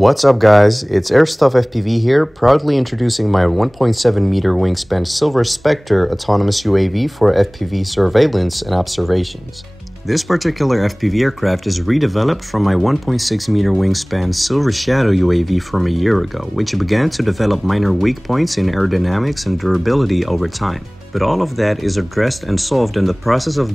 What's up guys, it's AeroStuff FPV here, proudly introducing my 1.7 meter wingspan Silver Spectre autonomous UAV for FPV surveillance and observations. This particular FPV aircraft is redeveloped from my 1.6 meter wingspan Silver Shadow UAV from a year ago, which began to develop minor weak points in aerodynamics and durability over time. But all of that is addressed and solved in the process of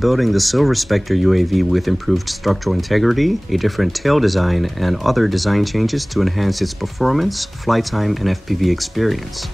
building the Silver Spectre UAV with improved structural integrity, a different tail design, and other design changes to enhance its performance, flight time, and FPV experience.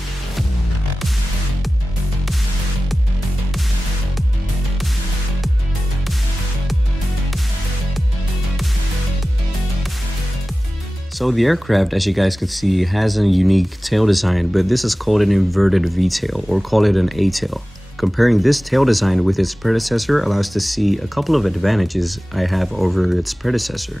So the aircraft, as you guys could see, has a unique tail design, but this is called an inverted V-tail, or call it an A-tail. Comparing this tail design with its predecessor allows to see a couple of advantages I have over its predecessor.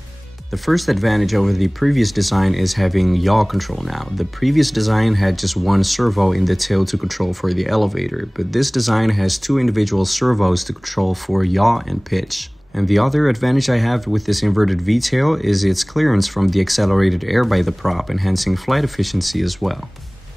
The first advantage over the previous design is having yaw control now. The previous design had just one servo in the tail to control for the elevator, but this design has two individual servos to control for yaw and pitch. And the other advantage I have with this inverted V-tail is its clearance from the accelerated air by the prop, enhancing flight efficiency as well.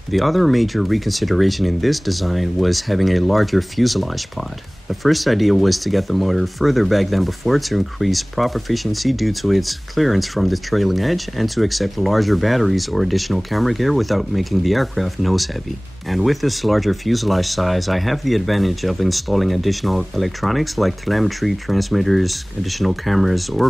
The other major reconsideration in this design was having a larger fuselage pod. The first idea was to get the motor further back than before to increase prop efficiency due to its clearance from the trailing edge and to accept larger batteries or additional camera gear without making the aircraft nose heavy. And with this larger fuselage size, I have the advantage of installing additional electronics like telemetry, transmitters, additional cameras, or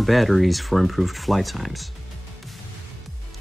batteries for improved flight times.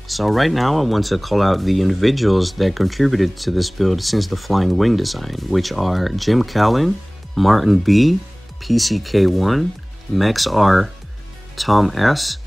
So right now I want to call out the individuals that contributed to this build since the flying wing design, which are Jim Callan, Martin B, PCK1, Max R, Tom S,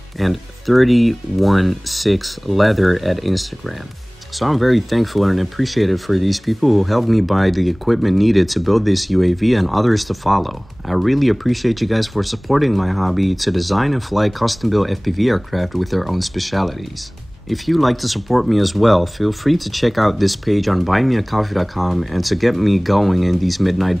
and 316 Leather at Instagram. So I'm very thankful and appreciative for these people who helped me buy the equipment needed to build this UAV and others to follow. I really appreciate you guys for supporting my hobby to design and fly custom built FPV aircraft with their own specialities. If you'd like to support me as well, feel free to check out this page on buymeacoffee.com and to get me going in these midnight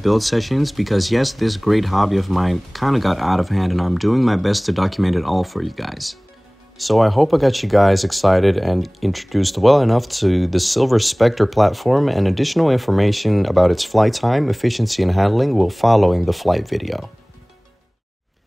build sessions because yes, this great hobby of mine kind of got out of hand and I'm doing my best to document it all for you guys. So I hope I got you guys excited and introduced well enough to the Silver Spectre platform and additional information about its flight time, efficiency, and handling will follow in the flight video.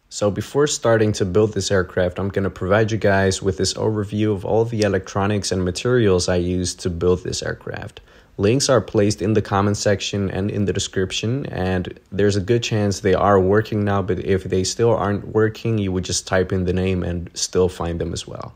So before starting to build this aircraft, I'm going to provide you guys with this overview of all the electronics and materials I used to build this aircraft. Links are placed in the comment section and in the description, and there's a good chance they are working now, but if they still aren't working, you would just type in the name and still find them as well.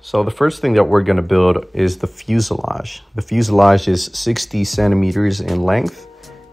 So the first thing that we're going to build is the fuselage. The fuselage is 60 centimeters in length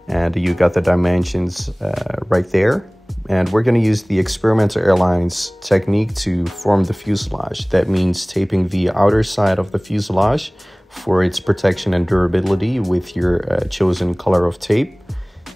and you got the dimensions uh, right there. And we're going to use the Experimental Airlines technique to form the fuselage. That means taping the outer side of the fuselage for its protection and durability with your uh, chosen color of tape.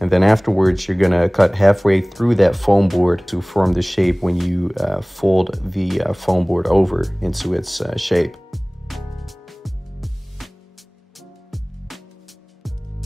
And then afterwards, you're going to cut halfway through that foam board to form the shape when you uh, fold the uh, foam board over into its uh, shape.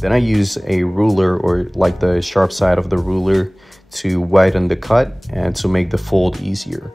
Then I use a ruler or like the sharp side of the ruler to widen the cut and to make the fold easier.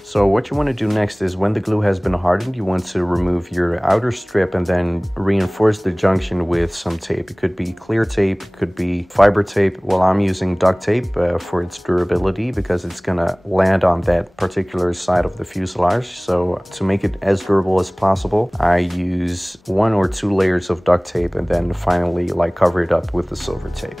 So what you want to do next is when the glue has been hardened, you want to remove your outer strip and then reinforce the junction with some tape. It could be clear tape, it could be fiber tape. Well, I'm using duct tape uh, for its durability because it's gonna land on that particular side of the fuselage. So to make it as durable as possible, I use one or two layers of duct tape and then finally like cover it up with the silver tape.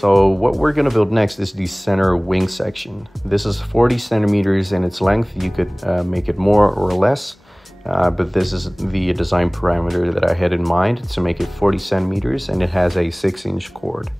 So what we're gonna build next is the center wing section. This is 40 centimeters in its length. You could uh, make it more or less, uh, but this is the design parameter that I had in mind to make it 40 centimeters and it has a six inch chord.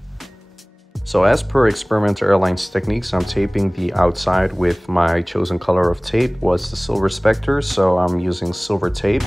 So as per Experimental Airlines techniques, I'm taping the outside with my chosen color of tape was the Silver Spectre, so I'm using silver tape.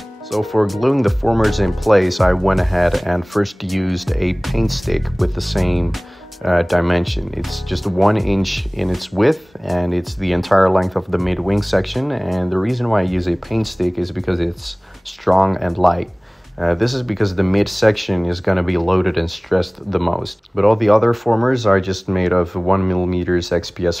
So for gluing the formers in place, I went ahead and first used a paint stick with the same uh, dimension. It's just one inch in its width and it's the entire length of the mid wing section. And the reason why I use a paint stick is because it's strong and light. Uh, this is because the mid section is going to be loaded and stressed the most. But all the other formers are just made of 1 millimeters XPS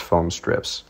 foam strips.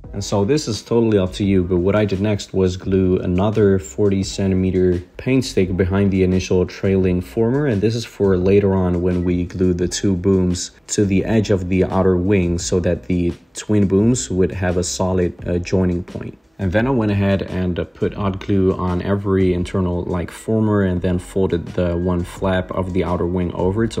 And so this is totally up to you, but what I did next was glue another 40 centimeter paint stick behind the initial trailing former, and this is for later on when we glue the two booms to the edge of the outer wing so that the twin booms would have a solid uh, joining point. And then I went ahead and put hot glue on every internal like former and then folded the one flap of the outer wing over to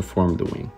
form the wing.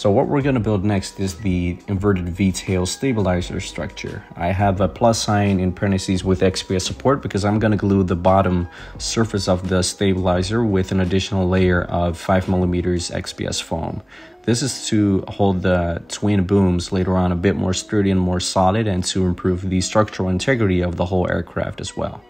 So what we're gonna build next is the inverted V-tail stabilizer structure. I have a plus sign in parentheses with XPS support because I'm gonna glue the bottom surface of the stabilizer with an additional layer of 5mm XPS foam. This is to hold the twin booms later on a bit more sturdy and more solid and to improve the structural integrity of the whole aircraft as well.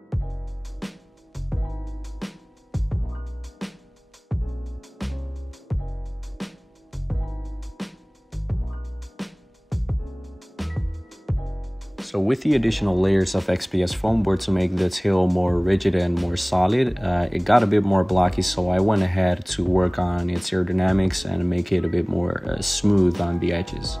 So with the additional layers of XPS foam board to make the tail more rigid and more solid, uh, it got a bit more blocky so I went ahead to work on its aerodynamics and make it a bit more uh, smooth on the edges.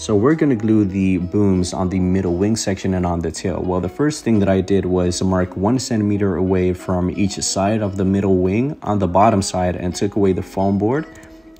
So we're gonna glue the booms on the middle wing section and on the tail. Well, the first thing that I did was mark one centimeter away from each side of the middle wing on the bottom side and took away the foam board.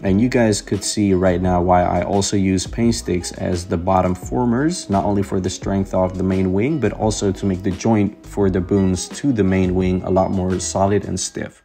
And you guys could see right now why I also use paint sticks as the bottom formers, not only for the strength of the main wing, but also to make the joint for the booms to the main wing a lot more solid and stiff.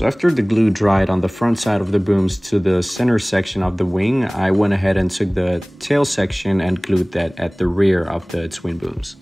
So after the glue dried on the front side of the booms to the center section of the wing, I went ahead and took the tail section and glued that at the rear of the twin booms.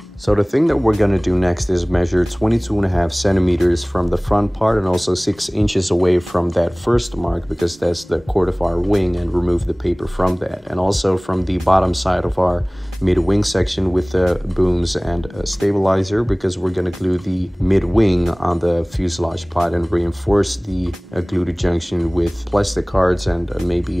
So the thing that we're gonna do next is measure 22 and a half centimeters from the front part and also six inches away from that first mark because that's the chord of our wing and remove the paper from that. And also from the bottom side of our mid wing section with the booms and stabilizer because we're gonna glue the mid wing on the fuselage pod and reinforce the uh, glued junction with plastic cards and uh, maybe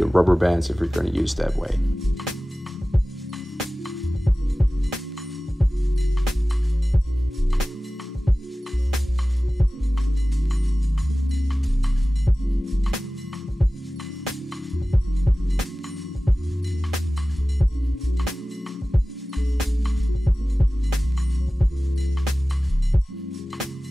rubber bands if you're gonna use that way.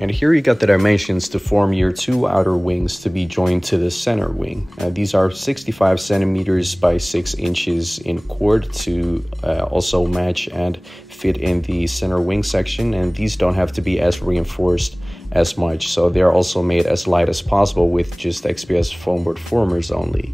And here you got the dimensions to form your two outer wings to be joined to the center wing. Uh, these are 65 centimeters by 6 inches in chord to uh, also match and fit in the center wing section. And these don't have to be as reinforced as much, so they're also made as light as possible with just XPS foam board formers only.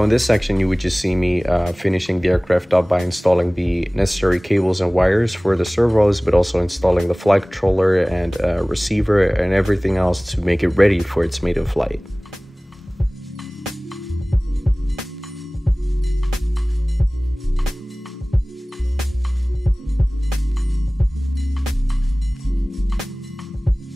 So in this section, you would just see me uh, finishing the aircraft up by installing the necessary cables and wires for the servos, but also installing the flight controller and uh, receiver and everything else to make it ready for its maiden flight.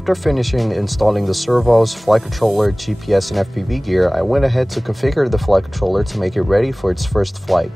After finishing installing the servos, flight controller, GPS and FPV gear, I went ahead to configure the flight controller to make it ready for its first flight.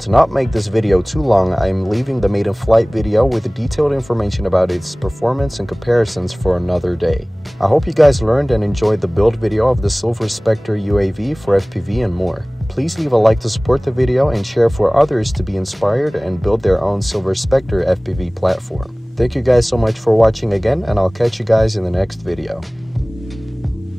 To not make this video too long, I am leaving the maiden flight video with detailed information about its performance and comparisons for another day. I hope you guys learned and enjoyed the build video of the Silver Spectre UAV for FPV and more. Please leave a like to support the video and share for others to be inspired and build their own Silver Spectre FPV platform. Thank you guys so much for watching again and I'll catch you guys in the next video.